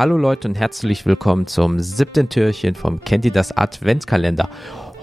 Hallo Leute und herzlich willkommen zum siebten Türchen vom Kennt ihr das Adventskalender.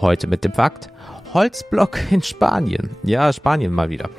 Heute mit dem Fakt Holzblock in Spanien. Ja, Spanien mal wieder.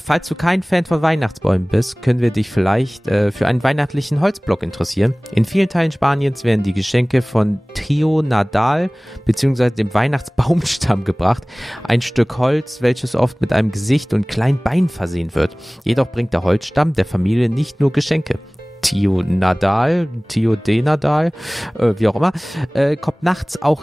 Falls du kein Fan von Weihnachtsbäumen bist, können wir dich vielleicht äh, für einen weihnachtlichen Holzblock interessieren. In vielen Teilen Spaniens werden die Geschenke von Tio Nadal bzw. dem Weihnachtsbaumstamm gebracht. Ein Stück Holz, welches oft mit einem Gesicht und kleinen Beinen versehen wird. Jedoch bringt der Holzstamm der Familie nicht nur Geschenke. Tio Nadal, Tio de Nadal, äh, wie auch immer, äh, kommt nachts auch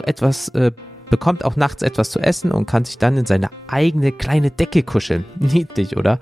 etwas, äh, bekommt auch nachts etwas zu essen und kann sich dann in seine eigene kleine Decke kuscheln. Niedlich, oder?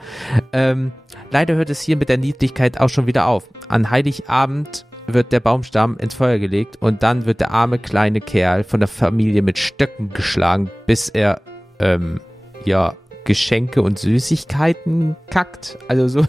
Ähm, leider hört es hier mit der Niedlichkeit auch schon wieder auf. An Heiligabend wird der Baumstamm ins Feuer gelegt und dann wird der arme kleine Kerl von der Familie mit Stöcken geschlagen, bis er, ähm, ja, Geschenke und Süßigkeiten kackt. Also so,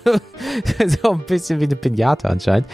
so ein bisschen wie eine Pinata anscheinend.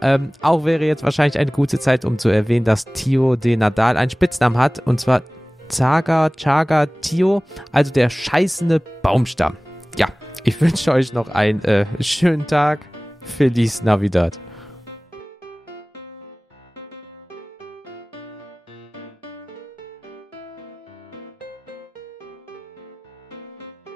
Ähm, auch wäre jetzt wahrscheinlich eine gute Zeit, um zu erwähnen, dass Tio de Nadal einen Spitznamen hat und zwar Zaga Chaga Tio, also der scheißende Baumstamm. Ja, ich wünsche euch noch einen äh, schönen Tag. Feliz Navidad.